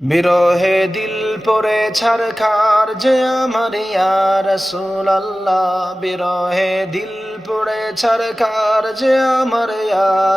বিরহে দিল পরে ছারখার যে আমার রসুল আল্লাহ বিরহে দিল পরে ছারখার যে আমার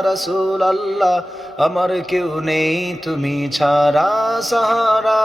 রসুল আল্লাহ আমার কেউ নেই তুমি ছাড়া সাহারা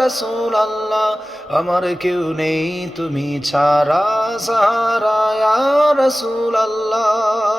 রসুল আল্লাহ আমার কেউ নেই তুমি ছাড়া সাহারা রসুল আল্লাহ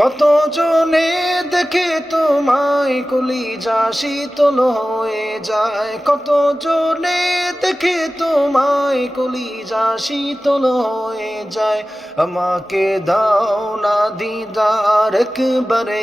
কত জনে দেখে তোমায় কলিজা শীতল হয়ে যায়? কত জনে দেখে তোমায় কলিজা শীতল হয়ে যায়? আমাকে দাও না দিদার, একবারে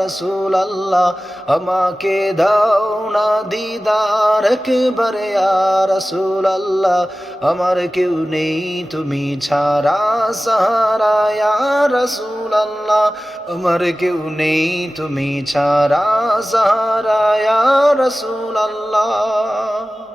রসুল আল্লাহ আমাকে দাও না দিদার, একবারে রসুল আল্লাহ আমার কেউ নেই, তুমি ছাড়া সাহারা রসুল আল্লাহ আমার কেউ নেই তুমি ছাড়া সাহারা রসুল আল্লাহ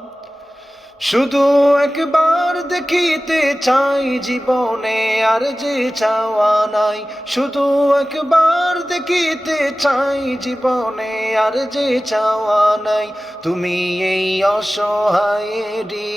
শুধু একবার দেখিতে চাই জীবনে আর যে চাওয়া নাই। শুধু একবার দেখিতে চাই জীবনে আর যে চাওয়া নাই। তুমি এই অসহায়েরই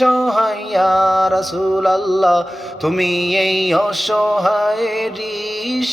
সহায়া রসুল আল্লাহ তুমি এই অসহায়েরই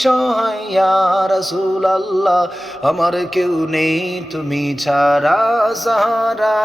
সহায়া রসুল আল্লাহ আমার কেউ নেই, তুমি ছাড়া সাহারা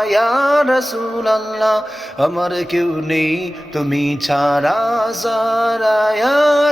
রসুল আল্লাহ আমার কেউ নেই তুমি ছাড়া সারা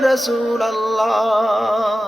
রসুল আল্লাহ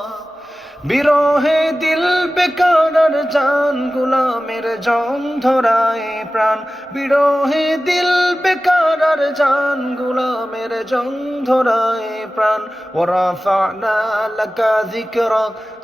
বিরহে দিল বেকারার জান, গুলামের জং ধরায় প্রাণ। বিরহে দিল বেকারার জান, গুলামের জং ধরায় প্রাণ। ওরা ফানা লাকা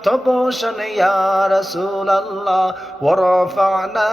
তপোষণ রসুল আল্লাহ ওরা ফানা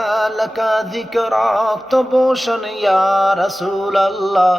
তপোষণ রসুল আল্লাহ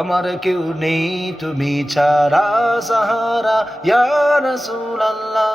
আমার কেউ নেই, তুমি ছাড়া সাহারা ইয়ার রসুল আল্লাহ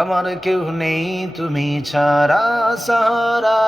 আমার কেউ নেই, তুমি ছাড়া সাহারা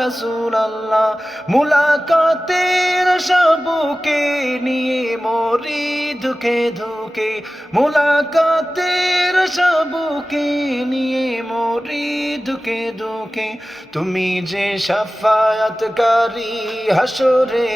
রাসূল আল্লাহ মুলাকাতের সবুকে নিয়ে, মরি ধুকে ধুকে। মুলাকাতের সবুকে নিয়ে, মরি ধুকে ধুকে। তুমি যে সাফায়াতকারী, হাসরে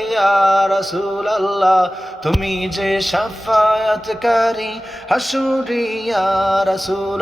রাসূল আল্লাহ তুমি যে সাফায়াতকারী, হাসরে রাসূল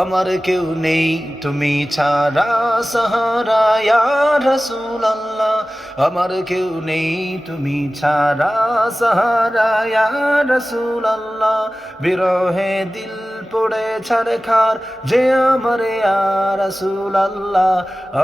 আমার কেউ নেই, তুমি ছাড়া সাহারা রাসূল আল্লাহ আমার কেউ নেই, তুমি ছাড়া সাহারা রাসূল আল্লাহ বিরহে দিল পড়ে ছাড় খার যে আমার রাসূল আল্লাহ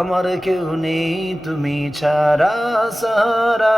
আমার কেউ নেই, তুমি ছাড়া সাহারা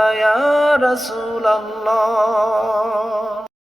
রাসূল আল্লাহ